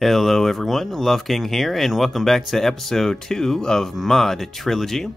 Hello everyone, LoveKing here, and welcome back to episode 2 of Mod Trilogy,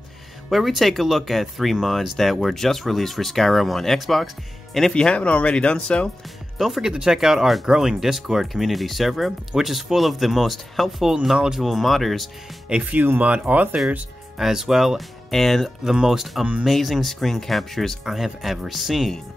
where we take a look at three mods that were just released for Skyrim on Xbox, and if you haven't already done so, don't forget to check out our growing Discord community server, which is full of the most helpful, knowledgeable modders, a few mod authors as well, and the most amazing screen captures I have ever seen.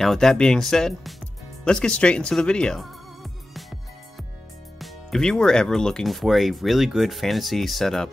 Now with that being said, let's get straight into the video. If you were ever looking for a really good fantasy setup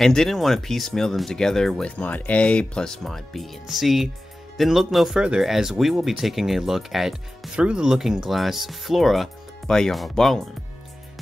and didn't want to piecemeal them together with mod A plus mod B and C, then look no further as we will be taking a look at Through the Looking Glass Flora by JarlBallin.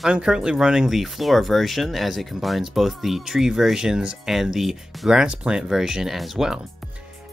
I'm currently running the Flora version as it combines both the tree versions and the grass plant version as well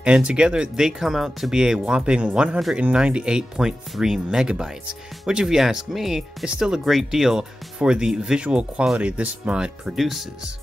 and together they come out to be a whopping 198.3 megabytes, which if you ask me, is still a great deal for the visual quality this mod produces.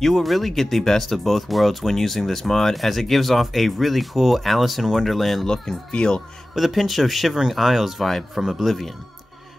You will really get the best of both worlds when using this mod as it gives off a really cool Alice in Wonderland look and feel with a pinch of Shivering Isles vibe from Oblivion.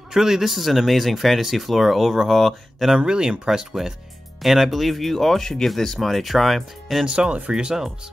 Truly, this is an amazing Fantasy Flora overhaul that I'm really impressed with, and I believe you all should give this mod a try and install it for yourselves.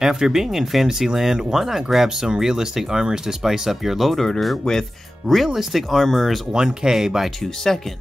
After being in Fantasyland, why not grab some realistic armors to spice up your load order with Realistic Armors 1K by TwoSecond?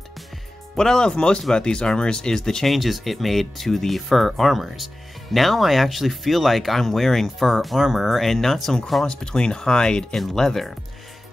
What I love most about these armors is the changes it made to the fur armors. Now I actually feel like I'm wearing fur armor and not some cross between hide and leather.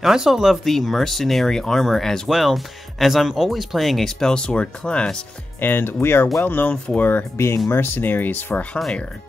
I also love the mercenary armor as well, as I'm always playing a spell sword class, and we are well known for being mercenaries for hire.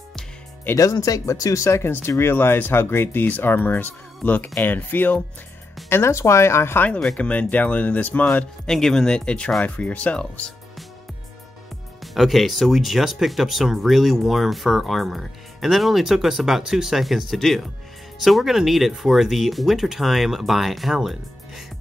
It doesn't take but two seconds to realize how great these armors look and feel, and that's why I highly recommend downloading this mod and giving it a try for yourselves. Okay, so we just picked up some really warm fur armor, and that only took us about two seconds to do. So we're going to need it for the Wintertime by Alaan.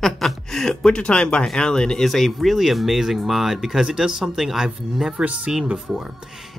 Wintertime by Alaan is a really amazing mod because it does something I've never seen before.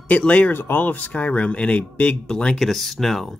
It layers all of Skyrim in a big blanket of snow.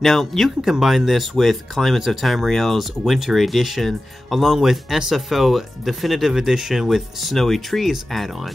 Now, you can combine this with Climates of Tamriel's Winter Edition, along with SFO Definitive Edition with Snowy Trees add-on,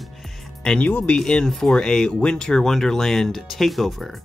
and you will be in for a Winter Wonderland takeover.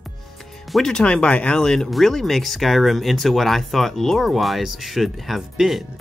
Wintertime by Alaan really makes Skyrim into what I thought lore-wise should have been.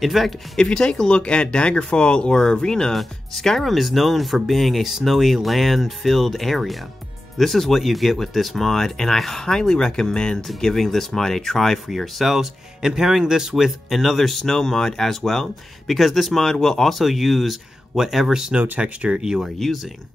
In fact, if you take a look at Daggerfall or Arena, Skyrim is known for being a snowy, land-filled area. This is what you get with this mod, and I highly recommend giving this mod a try for yourselves, and pairing this with another snow mod as well, because this mod will also use whatever snow texture you are using.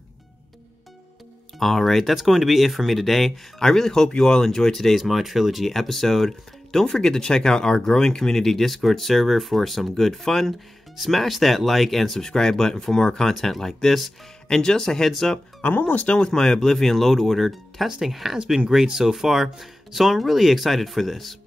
Alright, that's going to be it for me today. I really hope you all enjoyed today's Mod Trilogy episode. Don't forget to check out our growing community Discord server for some good fun. Smash that like and subscribe button for more content like this. And just a heads up, I'm almost done with my Oblivion load order. Testing has been great so far, so I'm really excited for this.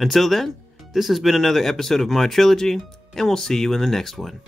Until then, this has been another episode of Mod Trilogy, and we'll see you in the next one.